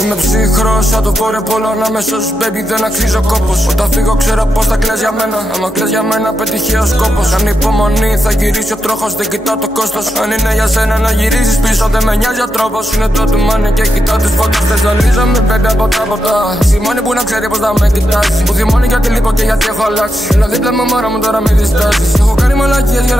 Είμαι ψυχρός σαν το βόρειο πόλο Ανάμεσα στους baby δεν αξίζω κόπος. Όταν φύγω ξέρω πώς θα κλαις για μένα Άμα κλαις για μένα πετυχαίο σκόπος. Αν υπομονή θα γυρίσει ο τρόχο, Δεν κοιτάω το κόστος. Αν είναι για σένα να γυρίζεις πίσω Δεν με νοιάζει ο τρόπος. Είναι το του μάνε και κοιτάω τις φώτες Δεν ζαλίζομαι πέντε από τα ποτά Σημώνει που να ξέρει πώς θα με κοιτάζει Που θυμώνει γιατί λείπω και γιατί έχω αλλάξει Ένα δίπλα μου μου τώρα με διστάσεις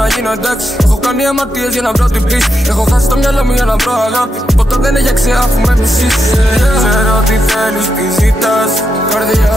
να γίνω εντάξει. Έχω κάνει αματίες για να βρω την πίστη. Έχω χάσει το μυαλό μου για να βρω αγάπη. Ποτέ δεν έχει αξία αφού με μισήσεις Ξέρω τι θέλεις, τι ζητάς. Καρδιά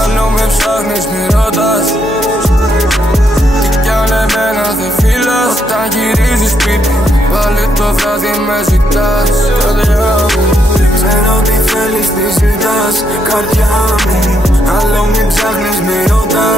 Άλλο με ψάχνεις, μη ρωτάς. Τι κι αν εμένα δεν φύλας Όταν γυρίζεις σπίτι Πάλι το βράδυ με ζητάς. Καρδιά μου Ξέρω τι θέλεις, τι ζητάς. Καρδιά μου Άλλο μην ψάχνεις, μη ρωτάς. Τι κι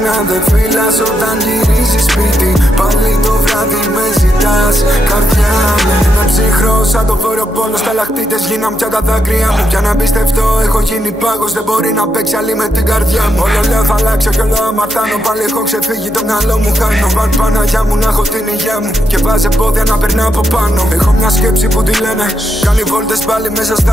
αν εμένα δεν φύλας Όταν γυρίζεις σπίτι. Πάλι το βράδυ με ζητάς. Καρδιά μου Είμαι ψυχρός σαν το βόρειο πόλο. Σταλακτήτες γίναν πια τα δάκρυα μου. Πια να πιστευτώ έχω γίνει πάγος. Δεν μπορεί να παίξει άλλη με την καρδιά μου. Όλο λέω θα αλλάξω κι όλο αμαρτάνω. Πάλι έχω ξεφύγει το μυαλό μου χάνω. Βαν Παναγιά μου να έχω την υγεία μου. Και βάζει πόδια να περνάω από πάνω. Έχω μια σκέψη που τη λένε Κάνει βόλτες πάλι μέσα στα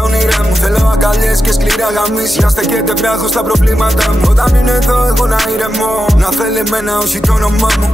όνειρά μου Θέλω αγκαλιές και σκληρά γαμίσια Στεκέται βράχο στα προβλήματά μου. Όταν είναι εδώ εγώ να ηρεμώ Να θέλει εμένα όχι το όνομά μου.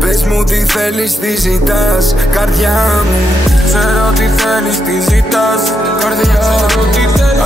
Πες μου τι θέλεις, τι ζητάς, καρδιά μου. Ξέρω τι θέλεις, τι ζητάς Καρδιά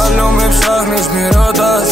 Άλλο με ψάχνεις, μη ρωτάς.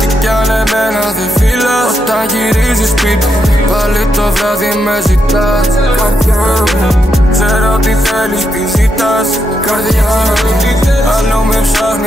Τι κι αν εμένα δεν φύλας Όταν γυρίζεις σπίτι Πάλι το βράδυ με ζητάς. Καρδιά μου. Ξέρω τι θέλεις, τι ζητάς Καρδιά Άλλο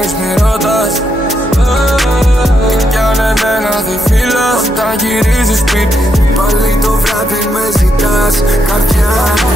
με ψάχνεις, μη ρωτάς Τι κι αν εμένα δεν φύλας Όταν γυρίζεις σπίτι. Πάλι το βράδυ με ζητάς Καρδιά. Μου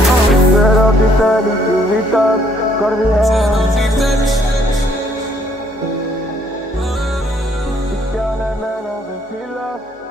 Ξέρω τι θέλεις, τι ζητάς Καρδιά Ξέρω τι θέλεις. Τι κι αν εμένα δεν φύλας